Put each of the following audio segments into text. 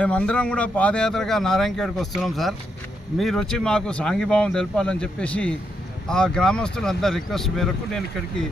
మేమందరం కూడా పాదయాత్రగా నారాయణఖేడ్కి వస్తున్నాం సార్. మీరు వచ్చి మాకు సాంఘీభావం తెలపాలని చెప్పేసి ఆ గ్రామస్తులంతా రిక్వెస్ట్ మేరకు నేను ఇక్కడికి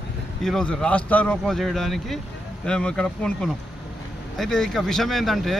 ఈరోజు రాస్తా రోకో చేయడానికి మేము ఇక్కడ పూనుకున్నాం. అయితే ఇక విషయం ఏంటంటే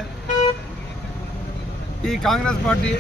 ఈ కాంగ్రెస్ పార్టీ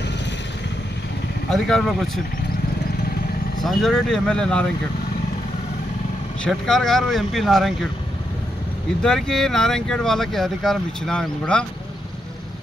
అధికారంలోకి వచ్చింది. సంజయ్ రెడ్డి ఎమ్మెల్యే నారాయణఖేడ్ షెట్కార్ గారు ఎంపీ నారాయణఖేడ్ ఇద్దరికీ నారాయణఖేడ్ వాళ్ళకి అధికారం ఇచ్చినా కూడా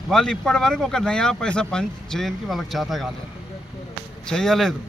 వాళ్ళు ఇప్పటి వరకు ఒక నయా పైసా పని చేయడానికి వాళ్ళకి చేత కాలేదు. చేయలేదు.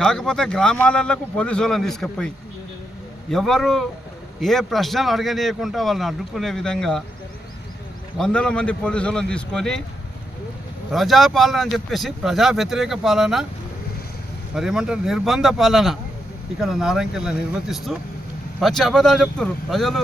కాకపోతే గ్రామాలకు పోలీసు వాళ్ళని తీసుకుపోయి ఎవరు ఏ ప్రశ్నలు అడగనీయకుండా వాళ్ళని అడ్డుకునే విధంగా వందల మంది పోలీసు వాళ్ళని తీసుకొని ప్రజాపాలన అని చెప్పేసి ప్రజా వ్యతిరేక పాలన మరి ఏమంటారు నిర్బంధ పాలన ఇక్కడ నారాయణకెళ్ళ నిర్వర్తిస్తూ పచ్చి అబద్ధాలు చెప్తున్నారు. ప్రజలు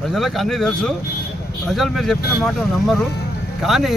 ప్రజలకు అన్నీ తెలుసు. ప్రజలు మీరు చెప్పిన మాటలు నమ్మరు. కానీ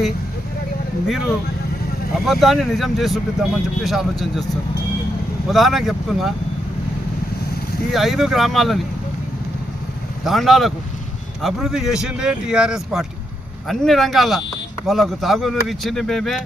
మీరు అబద్ధాన్ని నిజం చేసి చూపిద్దామని చెప్పేసి ఆలోచన చేస్తారు. ఉదాహరణకు చెప్తున్నా ఈ ఐదు గ్రామాలని తాండాలకు అభివృద్ధి చేసిందే టీఆర్ఎస్ పార్టీ. అన్ని రంగాల వాళ్ళకు తాగునీరు ఇచ్చింది మేమే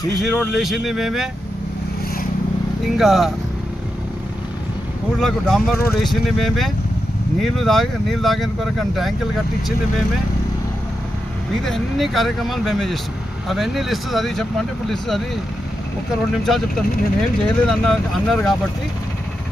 సీసీ రోడ్లు వేసింది మేమే. ఇంకా ఊళ్ళకు డాంబర్ రోడ్ వేసింది మేమే. నీళ్ళు తాగి నీళ్ళు తాగిన కొరకు ట్యాంకులు కట్టించింది మేమే. మీద అన్ని కార్యక్రమాలు మేమే చేస్తాం. అవన్నీ లిస్ట్ అది చెప్పమంటే ఇప్పుడు లిస్ట్ అది ఒక్క రెండు నిమిషాలు చెప్తాను. నేను ఏం చేయలేదు అన్న అన్నారు కాబట్టి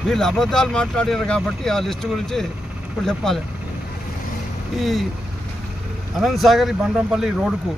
వీళ్ళు అబద్ధాలు మాట్లాడారు కాబట్టి ఆ లిస్టు గురించి ఇప్పుడు చెప్పాలి. ఈ అనంత్ సాగర్ ఈ రోడ్డుకు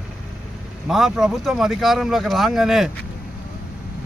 మా ప్రభుత్వం అధికారంలోకి రాగానే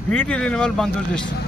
బీటీ రెన్యువల్ మంజూరు చేస్తాం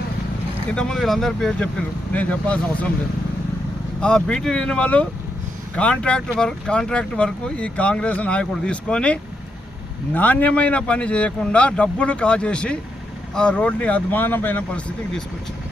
ఇంతకుముందు వీళ్ళందరి పేరు చెప్పారు నేను చెప్పాల్సిన అవసరం లేదు. ఆ BT renewal contract work contract వరకు ఈ కాంగ్రెస్ నాయకుడు తీసుకొని నాణ్యమైన పని చేయకుండా డబ్బులు కాజేసి ఆ రోడ్ని అధ్వానమైన పరిస్థితికి తీసుకొచ్చింది.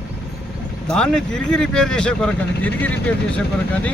దాన్ని తిరిగి రిపేర్ చేసే కొరకని తిరిగి రిపేర్ చేసే కొరకని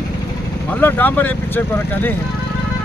మళ్ళీ డాంబర్ వేయించే కొరకని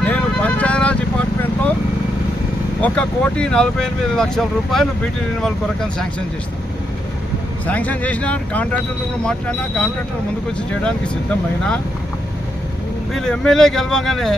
నేను పంచాయరాజ్ డిపార్ట్మెంట్లో ఒక కోటి నలభై ఎనిమిది లక్షల రూపాయలు బీటీ రెన్యువల్ కొరకని శాంక్షన్ చేస్తాను శాంక్షన్ చేసిన కాంట్రాక్టర్లు కూడా మాట్లాడినా కాంట్రాక్టర్ ముందుకు వచ్చి చేయడానికి సిద్ధమైనా వీళ్ళు ఎమ్మెల్యే గెలవగానే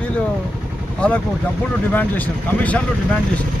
వీళ్ళు వాళ్ళకు డబ్బులు డిమాండ్ చేశారు కమిషన్లు డిమాండ్ చేశారు.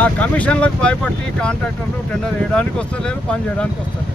ఆ కమిషన్లకు భయపట్టి కాంట్రాక్టర్లు టెండర్ వేయడానికి వస్తలేరు పని చేయడానికి వస్తలేరు.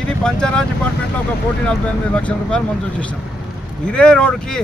ఇది పంచాయరాజ్ డిపార్ట్మెంట్లో ఒక కోటి నలభై ఎనిమిది లక్షల రూపాయలు మంజూరు చేశాం ఇదే రోడ్డుకి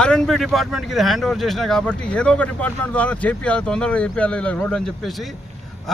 ఆర్ఎన్బి డిపార్ట్మెంట్కి ఇది హ్యాండ్ ఓవర్ చేసినా కాబట్టి ఏదో ఒక డిపార్ట్మెంట్ ద్వారా చేపియాలి తొందరగా చేపియాలి ఇలా రోడ్ అని చెప్పేసి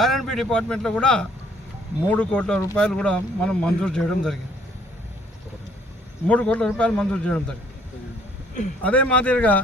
ఆర్ఎన్బి డిపార్ట్మెంట్లో కూడా మూడు కోట్ల రూపాయలు కూడా మనం మంజూరు చేయడం జరిగింది. మూడు కోట్ల రూపాయలు మంజూరు చేయడం జరిగింది. అదే మాదిరిగా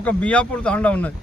ఒక మియాపూర్ తాండా ఉన్నది.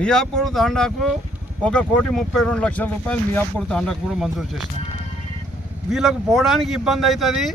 మియాపూర్ తాండాకు ఒక కోటి ముప్పై రెండు లక్షల రూపాయలు మియాపూర్ తాండాకు కూడా మంజూరు చేసినాం. వీళ్ళకు పోవడానికి ఇబ్బంది అవుతుంది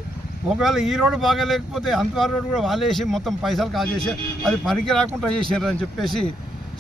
ఒకవేళ ఈ రోడ్డు బాగాలేకపోతే అంతవారి రోడ్డు కూడా వాళ్ళేసి మొత్తం పైసలు కాజేసి అది పనికి రాకుండా చేసారు అని చెప్పేసి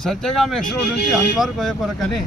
సత్యగామ ఎక్స్ రోడ్ నుంచి అంతవరకు పోయే కొరకని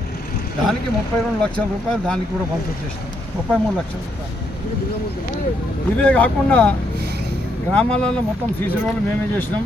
దానికి ముప్పై రెండు లక్షల రూపాయలు దానికి కూడా మంజూరు చేసినాం. ముప్పై మూడు లక్షల. రూపాయలు ఇవే కాకుండా గ్రామాలలో మొత్తం సీసీ రోడ్లు మేమే చేసినాం.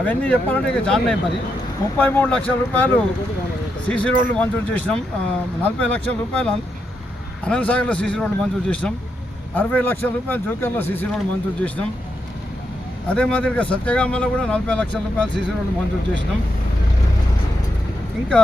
అవన్నీ చెప్పాలంటే ఇక చాలా మరి ముప్పై మూడు లక్షల రూపాయలు సీసీ రోడ్లు మంజూరు చేసినాం. నలభై లక్షల రూపాయలు అనంతసాగర్లో సీసీ రోడ్లు మంజూరు చేసినాం. అరవై లక్షల రూపాయలు జోకర్లో సీసీ రోడ్లు మంజూరు చేసినాం. అదే మాదిరిగా సత్యగామలో కూడా నలభై లక్షల రూపాయలు సీసీ రోడ్లు మంజూరు చేసినాం. ఇంకా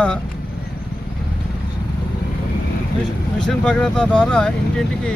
మిషన్ భగీరథ ద్వారా ఇంటింటికి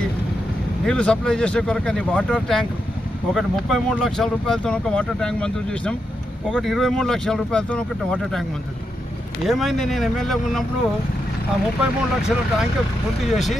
నీళ్ళు సప్లై చేసే కొరకని వాటర్ ట్యాంక్. ఒకటి ముప్పై మూడు లక్షల రూపాయలతో ఒక వాటర్ ట్యాంక్ మంజూరు చేసినాం. ఒకటి ఇరవై మూడు లక్షల రూపాయలతో ఒకటి వాటర్ ట్యాంక్ మంజూరు. ఏమైంది? నేను ఎమ్మెల్యే ఉన్నప్పుడు ఆ ముప్పై మూడు లక్షల ట్యాంక్ పూర్తి చేసి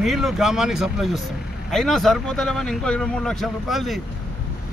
నీళ్ళు గ్రామానికి సప్లై చేస్తాం. అయినా సరిపోతలేమని ఇంకో ఇరవై మూడు లక్షల రూపాయలది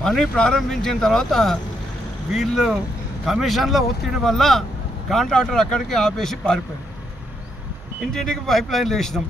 పని ప్రారంభించిన తర్వాత వీళ్ళు కమిషన్ల ఒత్తిడి వల్ల కాంట్రాక్టర్ అక్కడికి ఆపేసి పారిపోయింది ఇంటింటికి పైప్ లైన్లు వేసినాం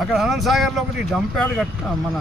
అక్కడ అనంతసాగర్లో ఒకటి డంప్ యార్డ్ కట్ మన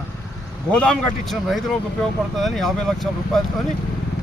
గోదాం కట్టించినాం. రైతులకు ఉపయోగపడుతుందని యాభై లక్షల రూపాయలతో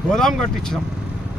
గోదాం కట్టించినాం.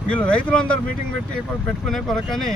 వీళ్ళు రైతులందరూ మీటింగ్ పెట్టి పెట్టుకునే కొరకని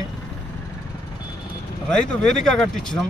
రైతు వేదిక కట్టించినాం.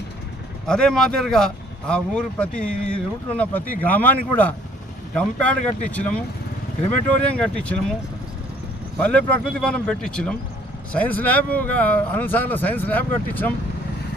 అదే మాదిరిగా ఆ ఊరు ప్రతి రూట్లో ఉన్న ప్రతి గ్రామానికి కూడా డంప్ యార్డ్ కట్టించినాము క్రిమెటోరియం కట్టించినాము. పల్లె ప్రకృతి వనం పెట్టించినాం. సైన్స్ ల్యాబ్ అనుసార్లు సైన్స్ ల్యాబ్ కట్టించాం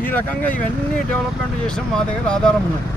ఈ రకంగా ఇవన్నీ డెవలప్మెంట్ చేసాం మా దగ్గర ఆధారం ఉన్నది.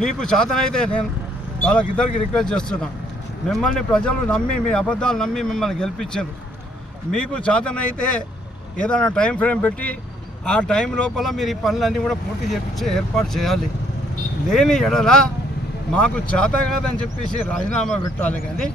మీకు చేతనైతే నేను వాళ్ళకి ఇద్దరికి రిక్వెస్ట్ చేస్తున్నా మిమ్మల్ని ప్రజలు నమ్మి మీ అబద్ధాలు నమ్మి మిమ్మల్ని గెలిపించారు. మీకు చేతనైతే ఏదైనా టైం ఫ్రేమ్ పెట్టి ఆ టైం లోపల మీరు ఈ పనులన్నీ కూడా పూర్తి చేపించే ఏర్పాటు చేయాలి. లేని ఎడల మాకు చేత కాదని చెప్పేసి రాజీనామా పెట్టాలి కానీ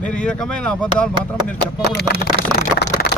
మీరు ఈ రకమైన అబద్ధాలు మాత్రం మీరు చెప్పకూడదని చెప్పేసి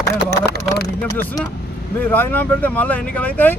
నేను వాళ్ళకి వాళ్ళకి విజ్ఞప్తి చేస్తున్నా. మీరు రాజీనామా పెడితే మళ్ళీ ఎన్నికలు అవుతాయి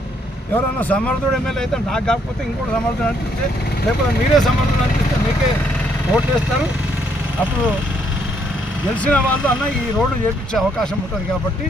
ఎవరైనా సమర్థుడు ఎమ్మెల్యే అయితే నాకు కాకపోతే ఇంకోటి సమర్థుడు అనిపిస్తే లేకపోతే మీరే సమర్థుడు అనిపిస్తే మీకే ఓట్లు వేస్తారు. అప్పుడు గెలిచిన వాళ్ళు అన్న ఈ రోడ్డు చేపించే అవకాశం ఉంటుంది కాబట్టి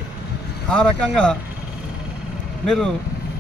ఆ రకంగా మీరు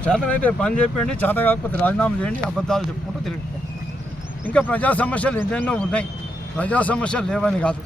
చేతనైతే పని చెప్పండి చేత కాకపోతే రాజీనామా చేయండి అబద్ధాలు చెప్పుకుంటూ తిరుగుతాం ఇంకా ప్రజా సమస్యలు ఎన్నెన్నో ఉన్నాయి. ప్రజా సమస్యలు లేవని కాదు.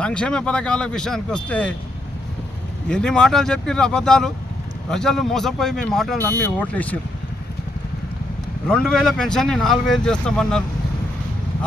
సంక్షేమ పథకాల విషయానికి వస్తే ఎన్ని మాటలు చెప్పిర్రు అబద్ధాలు? ప్రజలు మోసపోయి మీ మాటలు నమ్మి ఓట్లు వేసారు రెండు వేల పెన్షన్ని నాలుగు వేలు చేస్తామన్నారు.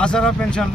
ఆసరా పెన్షన్.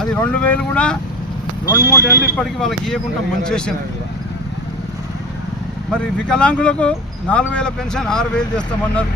అది రెండు వేలు కూడా రెండు మూడు ఏళ్ళు ఇప్పటికీ వాళ్ళకి ఇవ్వకుండా ముంచేసింది మరి వికలాంగులకు నాలుగు వేల పెన్షన్ ఆరు వేలు చేస్తామన్నారు.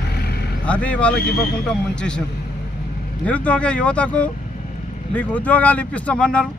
అది వాళ్ళకి ఇవ్వకుండా ముంచేసింది నిరుద్యోగ యువతకు మీకు ఉద్యోగాలు ఇప్పిస్తామన్నారు.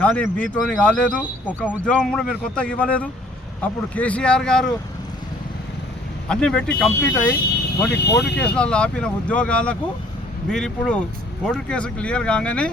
కానీ మీతోని కాలేదు. ఒక ఉద్యోగం కూడా మీరు కొత్తగా ఇవ్వలేదు. అప్పుడు కేసీఆర్ గారు అన్నీ పెట్టి కంప్లీట్ అయ్యి కొన్ని కోర్టు కేసులలో ఆపిన ఉద్యోగాలకు మీరు ఇప్పుడు కోర్టు కేసు క్లియర్ కాగానే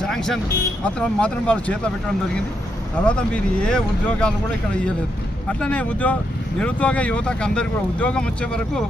శాంక్షన్ మాత్రం మాత్రం వాళ్ళు చేతిలో పెట్టడం జరిగింది. తర్వాత మీరు ఏ ఉద్యోగాలు కూడా ఇక్కడ ఇవ్వలేదు అట్లనే ఉద్యోగ నిరుద్యోగ యువతకు అందరు కూడా ఉద్యోగం వచ్చే వరకు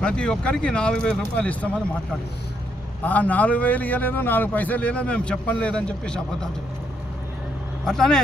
ప్రతి ఒక్కరికి నాలుగు వేల రూపాయలు ఇస్తామని మాట్లాడు ఆ నాలుగు వేలు ఇవ్వలేదు నాలుగు పైసలు ఇవ్వలేదు మేము చెప్పలేదని చెప్పేసి అబద్ధాలు చెప్తాం అట్లనే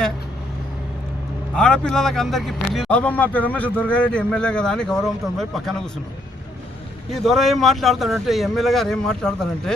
ఆడపిల్లలకు అందరికీ పెళ్ళి బాబమ్మ పిరమేశ్వర దుర్గారెడ్డి ఎమ్మెల్యే కదా అని గౌరవంతో పోయి పక్కన కూర్చున్నాం. ఈ దొర ఏం మాట్లాడతాడంటే ఎమ్మెల్యే గారు ఏం మాట్లాడతాడంటే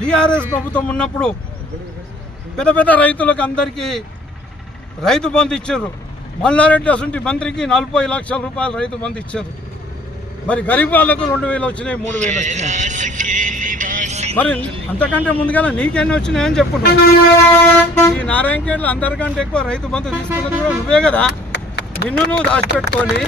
టీఆర్ఎస్ ప్రభుత్వం ఉన్నప్పుడు పెద్ద పెద్ద రైతులకు అందరికీ రైతు బంధు ఇచ్చారు. మల్లారెడ్డి అసంటి మంత్రికి నలభై లక్షల రూపాయలు రైతు బంధు ఇచ్చారు. మరి గరీబ్ వాళ్ళకు రెండు వేలు వచ్చినాయి మూడు వేలు వచ్చినాయి. మరి అంతకంటే ముందుగా నీకెన్ని వచ్చినాయని చెప్పుకుంటున్నావు. ఈ నారాయణఖేడ్లో అందరికంటే ఎక్కువ రైతు బంధు తీసుకున్నది కూడా నువ్వే కదా? నిన్ను నువ్వు దాచిపెట్టుకొని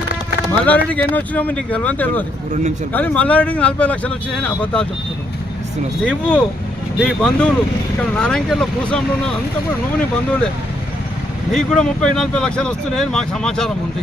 మల్లారెడ్డికి ఎన్ని వచ్చినామో నీకు తెలియని తెలియదు కానీ మల్లారెడ్డికి నలభై లక్షలు వచ్చినాయని అబద్ధాలు చెప్తున్నావు. ఇస్తున్నా నీవు నీ బంధువులు ఇక్కడ నారాయణఖేడ్లో పూసంలో ఉన్న అంతా కూడా నువ్వు నీ బంధువులే. నీకు కూడా ముప్పై నలభై లక్షలు వస్తున్నాయని మాకు సమాచారం ఉంది.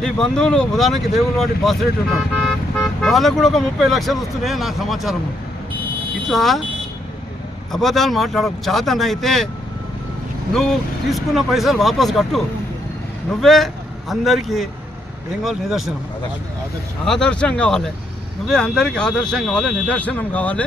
నీ బంధువులు ఉదాహరణకి దేవులవాడి బాసిరెడ్డి ఉన్నాడు వాళ్ళకు కూడా ఒక ముప్పై లక్షలు వస్తున్నాయని నాకు సమాచారం ఇట్లా అబద్ధాలు మాట్లాడకు చేతనైతే నువ్వు తీసుకున్న పైసలు వాపస్ కట్టు. నువ్వే అందరికీ ఏం కావాలి నిదర్శనం. ఆదర్శం. కావాలి. నువ్వే అందరికీ ఆదర్శం కావాలి నిదర్శనం కావాలి.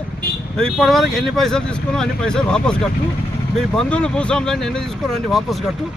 నువ్వు ఇప్పటివరకు ఎన్ని పైసలు తీసుకున్నావు అన్ని పైసలు వాపస్ కట్టు. మీ బంధువులు భూస్వాములన్నీ ఎన్ని తీసుకున్నావు వాపస్ కట్టు.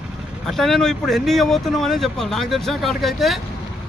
అట్లనే నువ్వు ఇప్పుడు ఎన్ని ఇవ్వబోతున్నావు అనేది చెప్పాలి. నాకు తెలిసిన కాడికైతే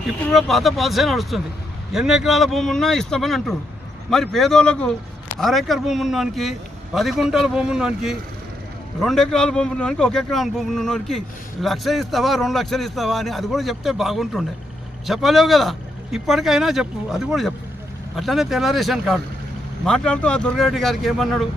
ఇప్పుడు కూడా పాత పాలసీ నడుస్తుంది. ఎన్ని ఎకరాల భూమి ఉన్నా ఇస్తామని అంటారు మరి పేదోళ్ళకు అరెకర్ భూమి ఉన్నవానికి పది గుంటల భూమి ఉన్నవానికి రెండు ఎకరాల భూమి ఉన్నవానికి ఒక ఎకరాల భూమి ఉన్నవానికి లక్ష ఇస్తావా రెండు లక్షలు ఇస్తావా అని అది కూడా చెప్తే బాగుంటుండే. చెప్పలేవు కదా. ఇప్పటికైనా చెప్పు. అది కూడా చెప్పు. అట్లనే తెల్ల రేషన్ కార్డు. మాట్లాడుతూ ఆ దుర్గారెడ్డి గారికి ఏమన్నాడు?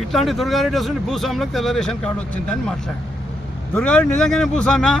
ఇట్లాంటి దుర్గారెడ్డి వస్తుంది భూస్వాములకు తెల్ల రేషన్ కార్డు వచ్చిందని మాట్లాడు. దుర్గారెడ్డి నిజంగానే భూస్వామ్యా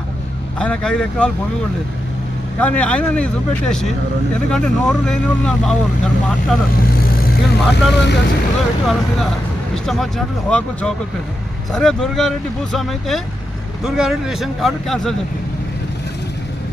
ఆయనకు ఐదు ఎకరాలు భూమి కూడా లేదు. కానీ ఆయనని చూపెట్టేసి ఎందుకంటే నోరు లేని వాళ్ళు నా మావోరు కానీ మాట్లాడరు వీళ్ళు మాట్లాడదని తెలిసి కుదరబెట్టి వాళ్ళ మీద ఇష్టం వచ్చినట్లు హోకులు చౌకులు పెట్టారు. సరే దుర్గారెడ్డి భూస్వామి అయితే దుర్గారెడ్డి రేషన్ కార్డు క్యాన్సిల్ చెప్పి.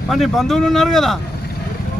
మరి నీ బంధువులు ఉన్నారు కదా?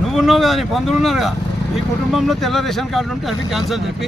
నువ్వు ఉన్నావు కదా? నీ బంధువులు ఉన్నారు కదా? నీ కుటుంబంలో తెల్ల రేషన్ కార్డులు ఉంటే అవి క్యాన్సిల్ చెప్పి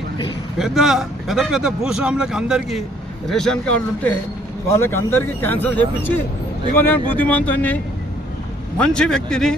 పెద్ద పెద్ద పెద్ద భూస్వాములకు అందరికీ రేషన్ కార్డులు ఉంటే వాళ్ళకి అందరికీ క్యాన్సిల్ చేపించి ఇగో నేను బుద్ధిమంతుని మంచి వ్యక్తిని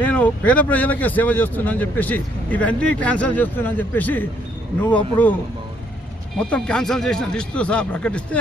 నేను పేద ప్రజలకే సేవ చేస్తున్నానని చెప్పేసి ఇవన్నీ క్యాన్సిల్ చేస్తున్నాను చెప్పేసి నువ్వు అప్పుడు మొత్తం క్యాన్సిల్ చేసిన లిస్టు సహా ప్రకటిస్తే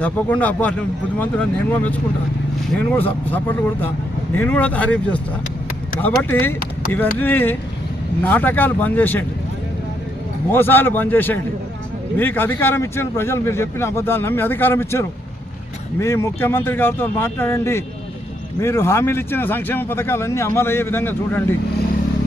తప్పకుండా అబ్బా బుద్ధిమంతుడు నేను కూడా మెచ్చుకుంటా. నేను కూడా సపోర్ట్ కొడతా. నేను కూడా తారీఫ్ చేస్తా. కాబట్టి ఇవన్నీ నాటకాలు బంద్ చేసేయండి. మోసాలు బంద్ చేసేయండి. మీకు అధికారం ఇచ్చారు ప్రజలు మీరు చెప్పిన అబద్ధాలు నమ్మి అధికారం ఇచ్చారు. మీ ముఖ్యమంత్రి గారితో మాట్లాడండి. మీరు హామీలు ఇచ్చిన సంక్షేమ పథకాలన్నీ అమలు అయ్యే విధంగా చూడండి.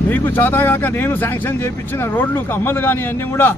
మీకు చేతగాక నేను శాంక్షన్ చేయించిన రోడ్లు అమలు కానీ అన్నీ కూడా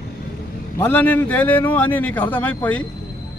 మళ్ళీ నేను తేలేను అని నీకు అర్థమైపోయి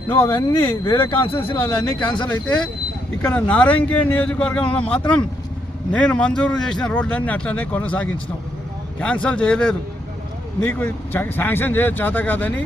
నువ్వు అవన్నీ వేరే కాన్స్టిట్యూన్సీలు అవన్నీ క్యాన్సల్ అయితే ఇక్కడ నారాయణకే నియోజకవర్గంలో మాత్రం నేను మంజూరు చేసిన రోడ్లన్నీ అట్లనే కొనసాగించినాం. క్యాన్సల్ చేయలేదు. నీకు శాంక్షన్ చేయ చేత కాదని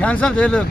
క్యాన్సల్ చేయలేదు.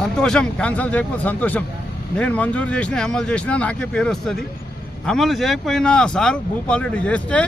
సంతోషం క్యాన్సల్ చేయకపోతే సంతోషం. నేను మంజూరు చేసినా అమలు చేసినా నాకే పేరు వస్తుంది. అమలు చేయకపోయినా సార్ భూపాల్ రెడ్డి చేస్తే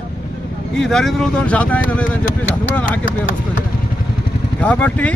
ఈ దరిద్రులతో శాతం లేదని చెప్పేసి అది కూడా నాకే పేరు వస్తుంది. కాబట్టి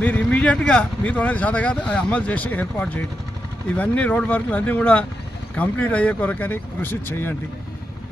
మీరు ఇమీడియట్గా మీతో అనేది అది అమలు చేసి ఏర్పాటు చేయండి. ఇవన్నీ రోడ్ వర్క్లు అన్నీ కూడా కంప్లీట్ అయ్యే కొరకని కృషి చేయండి.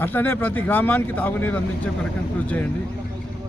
అట్లనే ప్రతి గ్రామానికి తాగునీరు అందించే కొరకని కృషి చేయండి.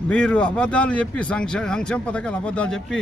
మీరు అబద్ధాలు చెప్పి సంక్షేమ సంక్షేమ పథకాలు అబద్ధాలు చెప్పి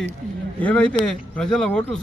ఏవైతే ప్రజల ఓట్లు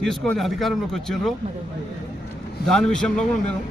తీసుకొని అధికారంలోకి వచ్చారో దాని విషయంలో కూడా మీరు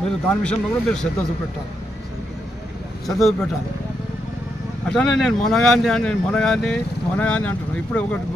మీరు దాని విషయంలో కూడా మీరు శ్రద్ధ చూపెట్టాలి. శ్రద్ధ చూపెట్టాలి. అట్లానే నేను మొనగాన్ని అని నేను మొనగాన్ని మొనగాన్ని అంటున్నాను ఇప్పుడు ఒకటి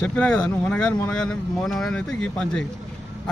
చెప్పినా కదా నువ్వు మొనగాని మొనగాని మొనగాని అయితే ఈ పని చేయి.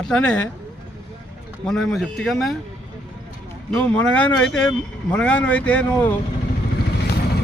అట్లానే మొన్న ఏమో చెప్తే కన్నా నువ్వు మొనగాని అయితే మొనగాని అయితే నువ్వు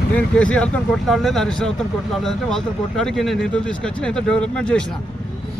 నేను కేసీఆర్తో కొట్లాడలేదు హరీష్ రావుతో కొట్లాడలేదు అంటే వాళ్ళతో కొట్లాడికి నేను నిధులు తీసుకొచ్చి నేను ఇంత డెవలప్మెంట్ చేసిన.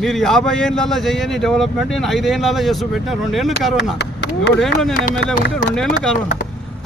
మీరు యాభై ఏళ్ళల్లో చేయని డెవలప్మెంట్ నేను ఐదేళ్ళలో చేస్తూ పెట్టిన రెండేళ్ళు కరోనా. ఏడేళ్ళు నేను ఎమ్మెల్యే ఉంటే రెండేళ్ళు కరోనా.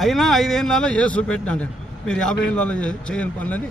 అయినా ఐదేళ్ళలో చేస్తూ పెట్టినా నేను. మీరు యాభై ఏళ్ళలో చేయని పనులని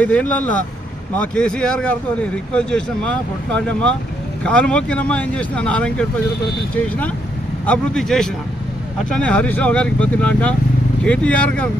ఐదేళ్ళల్లో మా కేసీఆర్ గారితో నేను రిక్వెస్ట్ చేసినామా కొట్లాడినామా కాలు మొక్కినమ్మా ఏం చేసిన నారాయణఖేడ్ ప్రజల కొరకు చేసిన అభివృద్ధి చేసిన. అట్లనే హరీష్ రావు గారికి బతిలాడినా కేటీఆర్ గారికి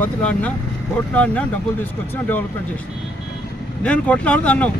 బతిలాడినా కొట్లాడినా డబ్బులు తీసుకొచ్చిన డెవలప్మెంట్ చేసిన. నేను కొట్లాడుతున్నాం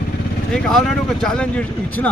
నీకు ఆల్రెడీ ఒక ఛాలెంజ్ ఇచ్చిన.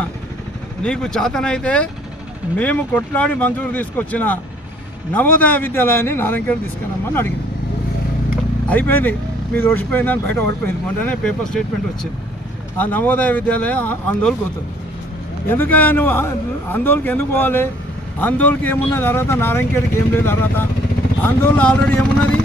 నీకు చేతనైతే మేము కొట్లాడి మంజూరు తీసుకొచ్చిన నవోదయ విద్యాలయాన్ని నారాయణఖేడ్ తీసుకున్నామని అడిగింది అయిపోయింది. మీ దోషిపోయిందని బయట ఓడిపోయింది మొన్ననే పేపర్ స్టేట్మెంట్ వచ్చింది. ఆ నవోదయ విద్యాలయం ఆందోళనకు పోతుంది. ఎందుకయ్యా నువ్వు ఆందోళనకి ఎందుకు పోవాలి? ఆందోళనకి ఏమున్నది అర్హత? నారాయణఖేడ్కి ఏం లేదు అర్హత? ఆందోళన ఆల్రెడీ ఏమున్నది?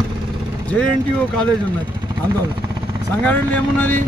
జేఎన్టీఓ కాలేజ్ ఉన్నది ఆందోళన. సంగారెడ్డిలో ఏమున్నది?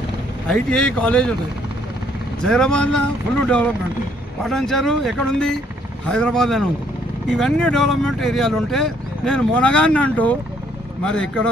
ఐటీఐ కాలేజ్ ఉన్నది. జైరాబాద్లో ఫుల్ డెవలప్మెంట్. పటాన్చారు ఎక్కడుంది? హైదరాబాద్లోనే ఉంది. ఇవన్నీ డెవలప్మెంట్ ఏరియాలు ఉంటే నేను మొనగాన్ని అంటూ మరి ఇక్కడ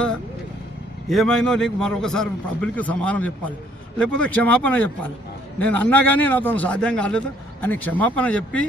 ఏమైందో నీకు మరొకసారి పబ్లిక్ సమానం చెప్పాలి. లేకపోతే క్షమాపణ చెప్పాలి. నేను అన్నా కానీ నాతో సాధ్యం కాలేదు అని క్షమాపణ చెప్పి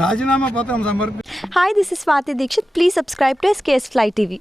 రాజీనామా పత్రం సమర్పి hi this is Swathi Dikshit please subscribe to SKS fly TV